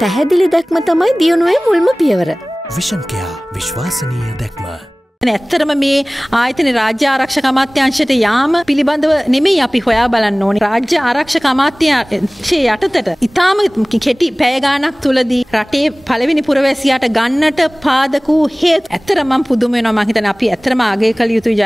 පැහැදිලි දැක්ම තමයි දියුණුවේ මුල්ම පියවර. විෂන්කයා විශ්වාසනීය දැක්ම. ඇත්තරම මේ ආයතන රාජ්‍ය ආරක්ෂක අමාත්‍යංශයට යාම පිළිබඳව නෙමෙයි අපි හොයා බලන්න ඕනේ. රාජ්‍ය ආරක්ෂක අමාත්‍යංශයේ යටතට ඊටාම කෙටි පැය ගාණක් තුලදී රටේ පළවෙනි පුරවැසියාට ගන්නට පාදක වූ හේතු ඇත්තරම මම පුදුම වෙනවා මම හිතන්නේ අපි ඇත්තරම අගය කළ යුතු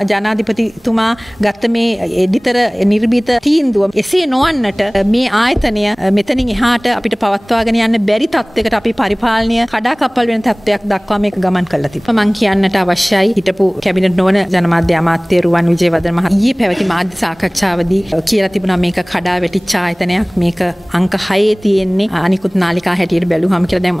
ජනාධිපතිතුමා ගත්ත මේ එඩිතර නිර්භීත තීන්දුව එසේ නොවන්නට මේ ආයතනය මෙතනින් එහාට අපිට පවත්වාගෙන යන්න බැරි තත්යකට අපි පරිපාලනය කඩාකප්පල් වෙන තත්ත්වයක් දක්වා මේක ගමන් කරලා තිබ්බා. මම කියන්නට අවශ්‍ය අවශ්‍යයි. හිටපු කැබිනට් නොවන ජනමාධ්‍ය අමාත්‍ය රුවන් විජේවර්ධන මහතා ඊයේ පැවති මාධ්‍ය සාකච්ඡාවදී කියලා තිබුණා මේක කඩා වැටිච්ච ආයතනයක්. මේක අංක 6 තියෙන්නේ. අනිකුත් නාලිකා හැටියට බැලුවම කියලා දැන්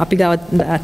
අපි ගාව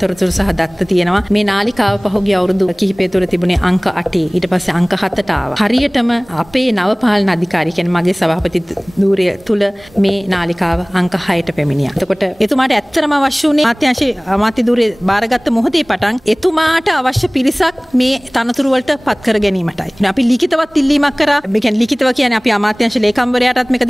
තොරතුරු සහ දත්ත තියෙනවා. මේ නාලිකාව පහුගිය අවුරුදු කිහිපය තුළ තිබුණේ අංක 8 ඊට පස්සේ අංක 7ට ආවා. හරියටම අපේ නව පාලන අධිකාරිය කියන්නේ මගේ සභාපති ධූරය තුල මේ නාලිකාව අංක 6ට පැමිණියා. එතකොට එතුමාට ඇත්තටම අවශ්‍ය වුණේ අමාත්‍යාංශයේ අමාත්‍ය ධූරය බාරගත්ත මොහොතේ පටන් එතුමාට අවශ්‍ය පිරිසක් මේ තනතුරු වලට පත් කර ගැනීමටයි. අපි ලිඛිතවත් ඉල්ලීමක් කරා. මේ කියන්නේ ලිඛිතව කියන්නේ අපි අමාත්‍යාංශ ලේකම්වරයාටත් මේක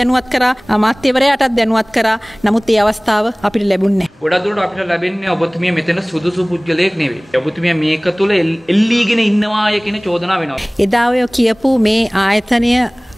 දැනුවත් කරා. අමාත්‍යවරයාටත් දැනුවත් කරා. නමුත් ඒ අවස්ථාව අපිට ලැබුණේ නැහැ. ගොඩක් දුරට අපිට ලැබෙන්නේ ඔබතුමිය මෙතන සුදුසු පුද්ගලයෙක් නෙවෙයි. ඔබතුමිය මේක තුල එල්ලීගෙන ඉන්නවාය කියන චෝදනාව වෙනවා. එදා ඔය කියපු මේ ආයතනය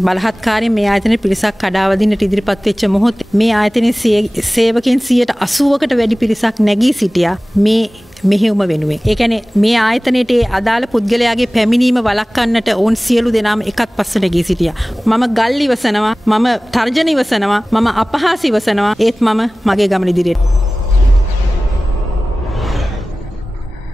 බලහත්කාරයෙන් මේ ආයතනයේ පිරිසක් කඩාවදින්නට ඉදිරිපත් වෙච්ච මොහොතේ මේ ආයතනයේ සේවකයන් 180කට වැඩි පිරිසක් නැගී සිටියා මේ මෙහෙයුම වෙනුවෙන්. ඒ කියන්නේ මේ ආයතනයේ ඒ අදාළ පුද්ගලයාගේ පැමිණීම වළක්වන්නට ඔවුන් සියලු දෙනාම එකත් පස්ස නැගී සිටියා. මම ගල් ඉවසනවා, මම තර්ජන ඉවසනවා, මම අපහාස ඉවසනවා, ඒත් මම මගේ ගමන ඉදිරියට